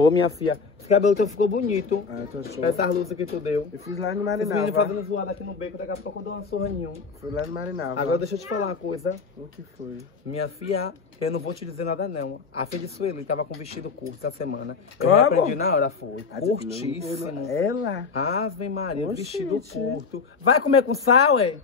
Ô, minha filha, esse cabelo teu ficou bonito. Ah, tu achou? Essas luzes que tu deu. Eu fiz lá no Esse menino Marinalva. fazendo zoada aqui no beco, daqui a pouco eu dou uma surra nenhum. Fui lá no Marinalva. Agora deixa eu te falar uma coisa. O que foi? Minha filha, eu não vou te dizer nada não. A filha de Sueli tava com vestido curto essa semana. Eu Como? já aprendi na hora, foi. Ah, Curtíssimo. Ela? Ave Maria, Oxi, vestido curto. Vai comer com sal, é?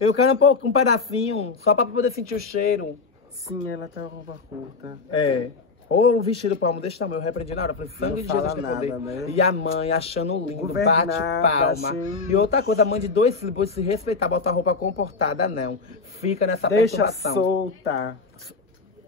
Eu quero um, pouco, um pedacinho, só pra poder sentir o cheiro. Sim, ela tava com roupa curta. É. Ou o vestido palmo desse tamanho, eu repreendi na hora. Falei, sangue de Jesus tem poder. né? E a mãe achando lindo, Governada, bate palma. gente. E outra coisa, a mãe de dois filhos, se respeitar, botar roupa comportada, não. Fica nessa Deixa perturbação. solta.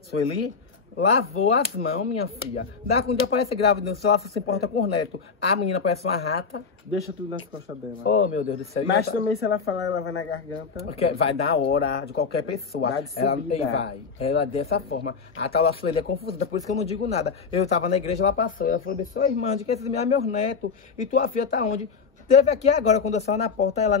Sueli, lavou as mãos, minha filha. Dá quando aparece grávida, se ela se importa com o neto. A menina parece uma rata. Deixa tudo nas costas dela. Oh, meu Deus do céu. Mas também se ela falar, ela vai na garganta. Porque vai dar hora de qualquer pessoa. Dá de ela subida. e vai. Ela dessa forma. A tal a Sueli é confusida, por isso que eu não digo nada. Eu tava na igreja, ela passou. Ela falou, sua irmã, de que esses é meus netos. E tua filha tá onde? Teve aqui agora, quando eu saio na porta, ela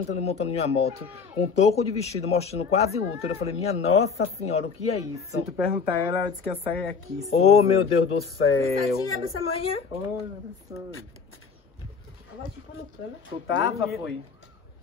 entrando montando em uma moto, com um toco de vestido, mostrando quase o útero. Eu falei, minha nossa senhora, o que é isso? Se tu perguntar a ela, ela disse que eu saio aqui. se Oh, meu. Deus do céu. Tadinha dessa manhã. Oi, professor. Ela te cano. Tu tava, Minha- foi?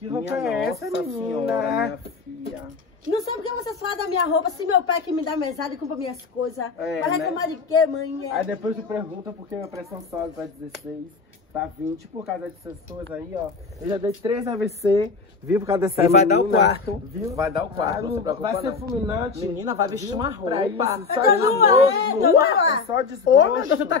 Que roupa Minha é essa, nossa menina? senhora, minha filha. Não sei porque vocês falam da minha roupa, se meu pai que me dá mesada e compra minhas coisas. É, Vai né? reclamar de quê, mãe? Aí depois tu pergunta por que minha pressão sobe pra 16, pra 20, por causa dessas coisas aí, ó. Eu já dei 3 AVC, viu, por causa dessa E vai dar o menina, quarto. Viu? Vai dar o quarto, Ah, não preocupa Vai ser não. fulminante. Menina, vai vestir viu? uma Pra roupa. isso, só Eu tô nua, é, tô. É só Ô, desgosto. meu Deus, tu tá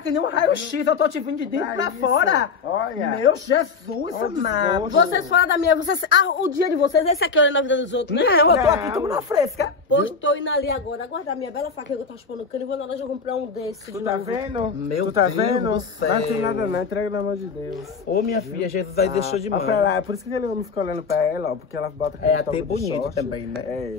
que nem um raio-x, eu tô te vindo de dentro pra, isso. fora. Olha. Meu Jesus Olha amado. Vocês falam da minha, vocês. Ah, o dia de vocês, esse aqui olhando a vida dos outros, né? Não, eu tô aqui tomando uma fresca. Pois tô indo ali agora, aguardar minha bela faca que eu tô chupando cano e vou na loja comprar um desse. Tu de tá novo. vendo? Meu tu tá Deus vendo? do céu. Não tem nada não, entrega no amor de Deus. Ô, minha filha, Jesus aí deixou de Ó mão. é por isso que aquele homem fica olhando pra ela, ó, porque ela bota É aquele até toque de bonito short. também, né? É,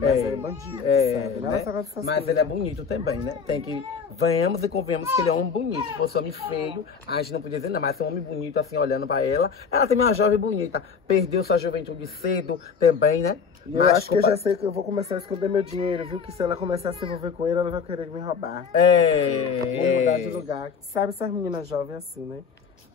mas é, bandido, É, sabe? Né? Mas coisas. ele é bonito também, né? Tem que. Venhamos e convenhamos que ele é um homem bonito. Se fosse homem feio, a gente não podia dizer nada. Mas é um homem bonito, assim, olhando pra ela, ela também é uma jovem bonita. Perdeu sua juventude cedo também, né? E eu Mas acho que eu culpa- já sei que eu vou começar a esconder meu dinheiro, viu? Que se ela começar a se envolver com ele, ela vai querer me roubar. É. Vou mudar de é. lugar. Sabe essas meninas jovens assim, né?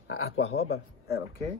A, a tua rouba? Ela o quê?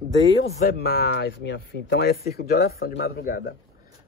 Deus é mais, minha filha. Então é círculo de oração de madrugada.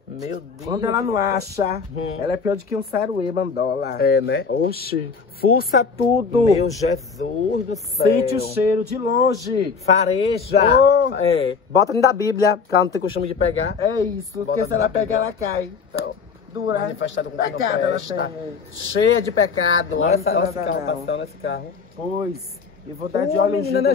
Meu Deus. Quando ela não acha, Hum. ela é pior do que um saruê, bandola. É, né? Oxi. Fuça tudo. Meu Jesus do céu. Sente o cheiro de longe. Fareja. Oh. É. Bota dentro da Bíblia, que ela não tem costume de pegar. É isso. Bota Porque se ela pegar, Bíblia. ela cai. Então, Dura. manifestado com Pecado ela tem. Cheia de pecado. Olha essa, não. passando, esse carro. Pois. E vou dar de Ô, olho menina, é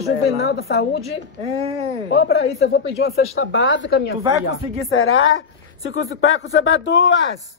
juvenal da saúde? É. Ó, pra isso, eu vou pedir uma cesta básica, minha Tu filha. vai conseguir, será? Se conseguir, vai conseguir duas.